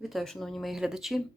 Вітаю, шановні мої глядачі.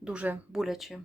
Дуже боляче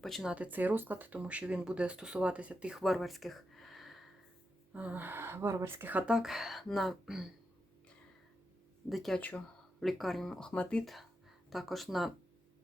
починати цей розклад, тому що він буде стосуватися тих варварських, е, варварських атак на дитячу лікарню Охматит, також на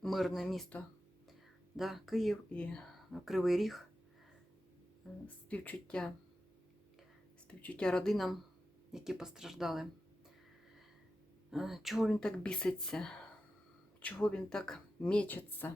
мирне місто да, Київ і Кривий Ріг. Е, Співчуття, співчуття родинам, які постраждали. Е, Чого він так біситься? Чого він так мечеться?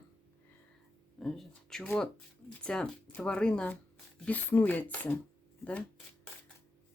Е, Чого ця тварина біснується? Да?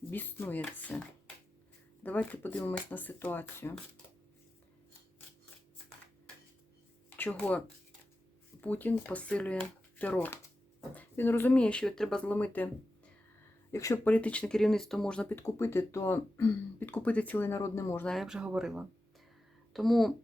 Біснується. Давайте подивимось на ситуацію. Чого Путін посилює терор? Він розуміє, що треба зломити. Якщо політичне керівництво можна підкупити, то підкупити цілий народ не можна, я вже говорила. Тому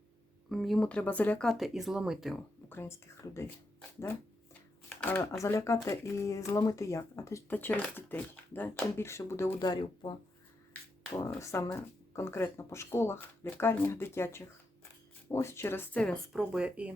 йому треба залякати і зломити українських людей. Да? А, а залякати і зломити як? А та через дітей. Да? Чим більше буде ударів по, по саме конкретно по школах, лікарнях дитячих. Ось через це він спробує і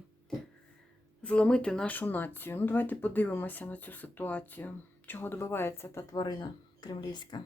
зломити нашу націю. Ну, давайте подивимося на цю ситуацію. Чого добивається та тварина кремлівська?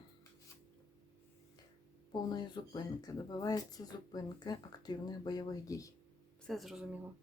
Повної зупинки. Добивається зупинки активних бойових дій. Все зрозуміло.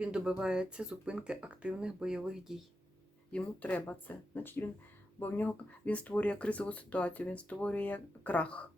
Він добивається зупинки активних бойових дій. Йому треба це. Значить, він, бо в нього він створює кризову ситуацію, він створює крах.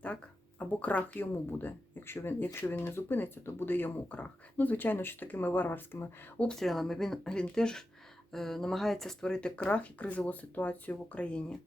Так? Або крах йому буде. Якщо він, якщо він не зупиниться, то буде йому крах. Ну, звичайно, що такими варварськими обстрілами він, він теж е, намагається створити крах і кризову ситуацію в Україні.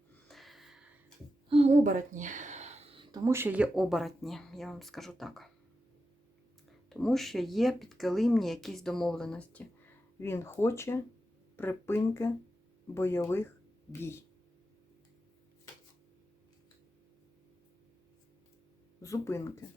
Оборотні. Тому що є оборотні, я вам скажу так. Тому що є підкилимні якісь домовленості. Він хоче припинки бойових дій. Зупинки.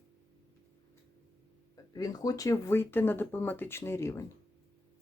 Він хоче вийти на дипломатичний рівень.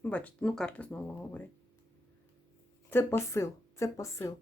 Бачите, ну карти знову говорять. Це посил, це посил.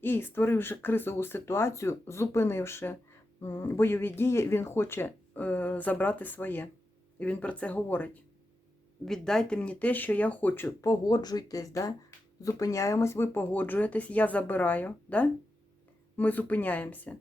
І створивши кризову ситуацію, зупинивши бойові дії, він хоче е, забрати своє. І він про це говорить. Віддайте мені те, що я хочу. Погоджуйтесь, да? зупиняємось, ви погоджуєтесь, я забираю. Да? Ми зупиняємося.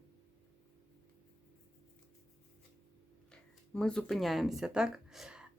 Ми зупиняємося, так?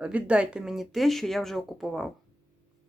Віддайте мені те, що я вже окупував.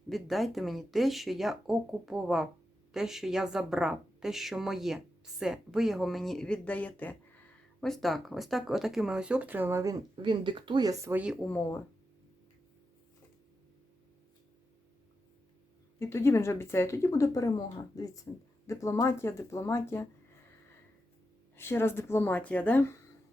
Віддайте мені те, що я окупував, те, що я забрав, те, що моє. Все, ви його мені віддаєте. Ось так. Ось так, отакими ось обстрілами він, він диктує свої умови. І тоді він же обіцяє, тоді буде перемога. Дивіться, дипломатія, дипломатія. Ще раз дипломатія, да?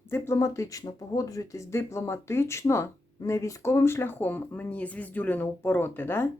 Дипломатично, погоджуйтесь, дипломатично, не військовим шляхом мені звіздюліну упороти, да?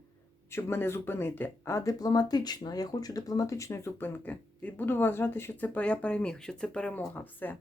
Щоб мене зупинити, а дипломатично. Я хочу дипломатичної зупинки. І буду вважати, що це я переміг, що це перемога. Все.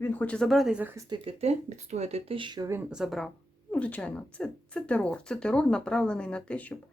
Він хоче забрати і захистити те, відстояти те, що він забрав. Ну, звичайно, це, це терор. Це терор направлений на те, щоб,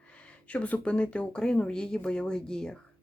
щоб зупинити Україну в її бойових діях.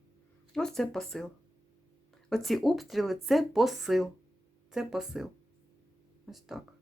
Ось це посил. Оці обстріли це посил. Це посил. Ось так.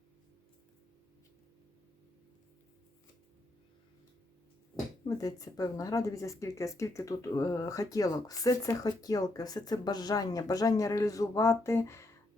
Ведеться певна гра, дивіться, скільки, скільки тут е, хотілок. Все це хотілки, все це бажання, бажання реалізувати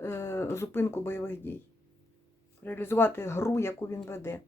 е, зупинку бойових дій, реалізувати гру, яку він веде.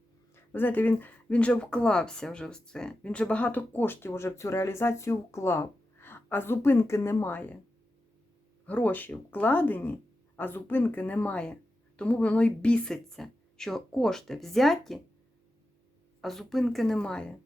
Ви знаєте, він, він же вклався вже в це. Він же багато коштів вже в цю реалізацію вклав, а зупинки немає. Гроші вкладені, а зупинки немає. Тому воно й біситься, що кошти взяті, а зупинки немає.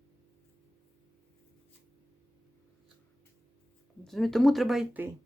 Тому треба йти.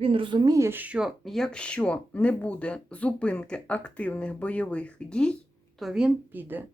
Він розуміє, що якщо не буде зупинки активних бойових дій, то він піде.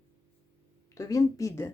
То він піде.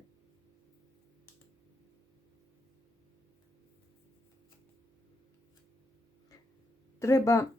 Треба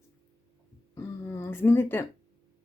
змінити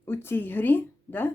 у цій грі, да?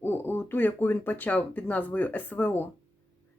у, у ту, яку він почав під назвою СВО,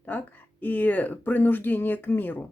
так? і принуждення к міру.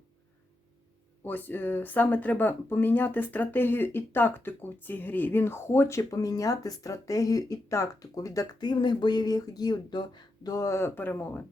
Ось е, саме треба поміняти стратегію і тактику в цій грі. Він хоче поміняти стратегію і тактику від активних бойових дій до, до перемовин.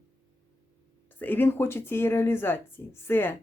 І він хоче цієї реалізації. Все.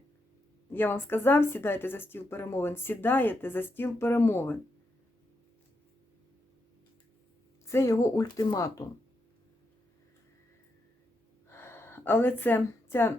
Я вам сказав, сідайте за стіл перемовин. Сідаєте за стіл перемовин. Це його ультиматум. Але це, ця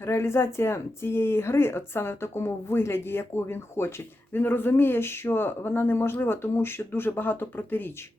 реалізація цієї гри, от саме в такому вигляді, яку він хоче, він розуміє, що вона неможлива, тому що дуже багато протиріч.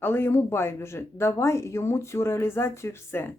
Але йому байдуже. Давай йому цю реалізацію все.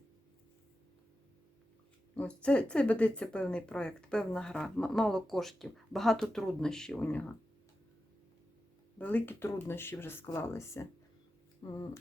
Ось це, це ведеться певний проєкт, певна гра, мало коштів, багато труднощів у нього. Великі труднощі вже склалися.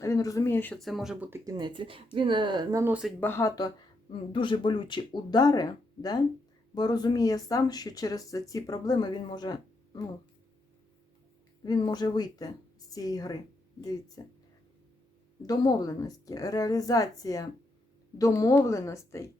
Він розуміє, що це може бути кінець. Він е, наносить багато дуже болючі удари, да? бо розуміє сам, що через ці проблеми він може, ну, він може вийти з цієї гри. Дивіться. Домовленості, реалізація домовленостей.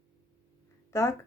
Так?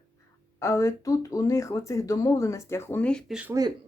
Але тут у них в цих домовленостях у них пішли,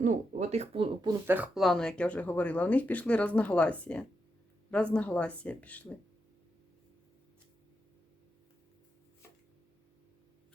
ну, в тих пунктах плану, як я вже говорила, у них пішли розногласія. Розногласія пішли.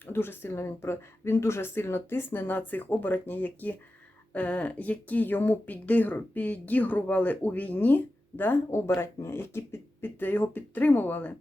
Дуже сильно він він дуже сильно тисне на цих оборотнів, які, е, які йому підігру, підігрували у війні, да, оборотні, які під, під, його підтримували.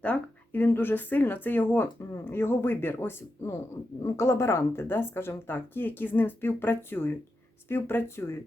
Так? І він дуже сильно, це його, його вибір, ось ну, ну, колаборанти, да, скажімо так, ті, які з ним співпрацюють. співпрацюють.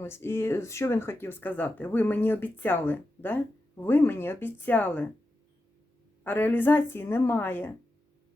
Ось, і що він хотів сказати? Ви мені обіцяли, да? ви мені обіцяли, а реалізації немає.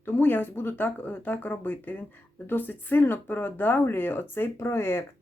Тому я ось буду так, е, так робити. Він досить сильно продавлює оцей проєкт.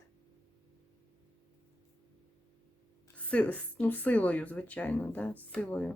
Ну, силою, звичайно, да? силою.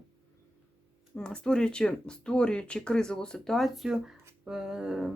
Створюючи, створюючи кризову ситуацію, е,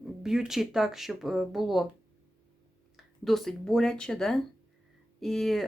б'ючи так, щоб е, було досить боляче, да? і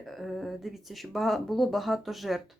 дивіться, що було багато жертв.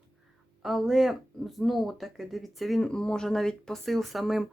Але знову таки, дивіться, він може навіть посил самим,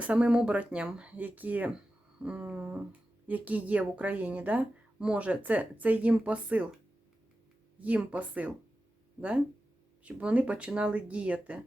самим оборотням, які, які є в Україні, да? може, це, це їм посил, їм посил, да? щоб вони починали діяти.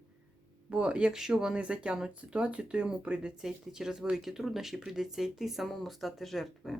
Бо якщо вони затягнуть ситуацію, то йому прийдеться йти через великі труднощі, прийдеться йти самому стати жертвою.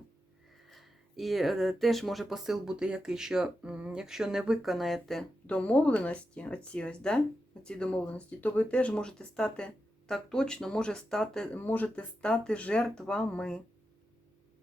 І е, теж може посил бути який, що якщо не виконаєте домовленості, оці ось, да, оці домовленості, то ви теж можете стати, так точно може стати, можете стати жертвами.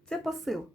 Це посил.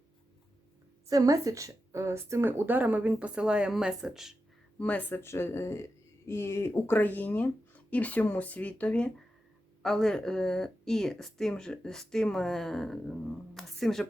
Це меседж, е, з цими ударами він посилає меседж. Меседж е, і Україні, і всьому світові, але і з тим з тим, з цим же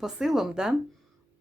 посилом, да,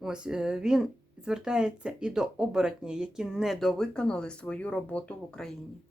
ось, е, він звертається і до оборотнів, які не довиконали свою роботу в Україні.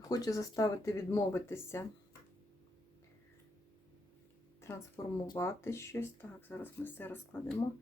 Хоче заставити відмовитися, трансформувати щось. Так, зараз ми все розкладемо.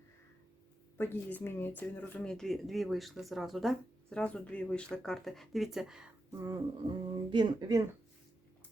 Події змінюються, він розуміє, дві, дві вийшли зразу, да? Зразу дві вийшли карти. Дивіться, він, він,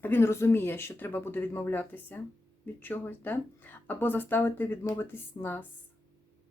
він розуміє, що треба буде відмовлятися від чогось, да? або заставити відмовитись нас.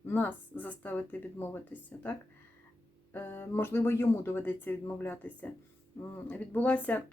Нас заставити відмовитися, так? Е, можливо, йому доведеться відмовлятися. Відбулася.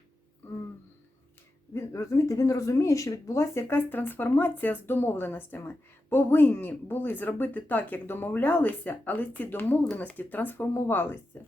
Він, розумієте, він розуміє, що відбулася якась трансформація з домовленостями повинні були зробити так, як домовлялися, але ці домовленості трансформувалися.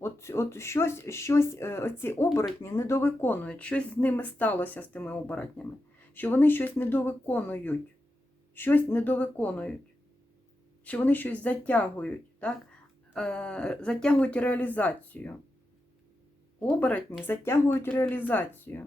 От, от щось, щось е, оці оборотні недовиконують, щось з ними сталося з тими оборотнями, що вони щось недовиконують, щось недовиконують, що вони щось затягують, так? Е, затягують реалізацію. Оборотні затягують реалізацію,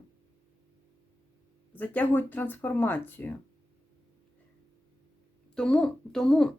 затягують трансформацію. Тому, тому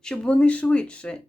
щоб вони швидше,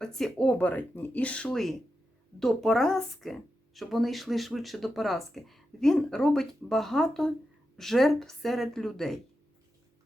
оці оборотні, йшли до поразки, щоб вони йшли швидше до поразки, він робить багато жертв серед людей.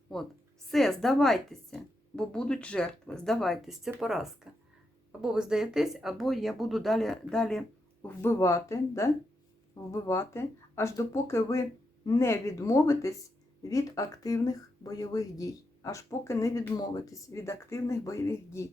От, все, здавайтеся, бо будуть жертви. Здавайтесь, це поразка. Або ви здаєтесь, або я буду далі, далі вбивати, да? вбивати, аж допоки ви не відмовитесь від активних бойових дій. Аж поки не відмовитесь від активних бойових дій.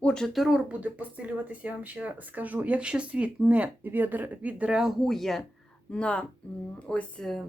Отже, терор буде посилюватися, я вам ще скажу, якщо світ не відре- відреагує на ось е,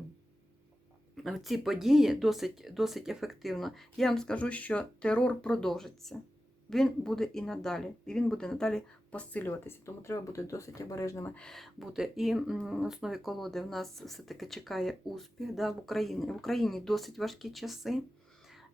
ці події досить, досить ефективно, я вам скажу, що терор продовжиться. Він буде і надалі, і він буде надалі посилюватися, тому треба бути досить обережними бути. І на основі колоди в нас все-таки чекає успіх да, в Україні. В Україні досить важкі часи.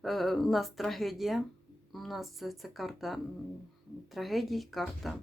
Е, У нас трагедія. У нас це карта трагедій, карта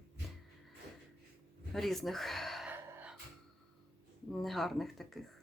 різних негарних таких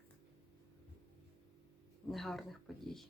негарних подій.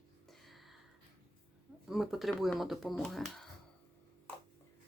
Ми потребуємо допомоги.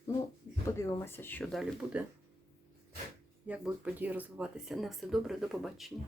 Ну, подивимося, що далі буде, як будуть події розвиватися. Не все добре, до побачення.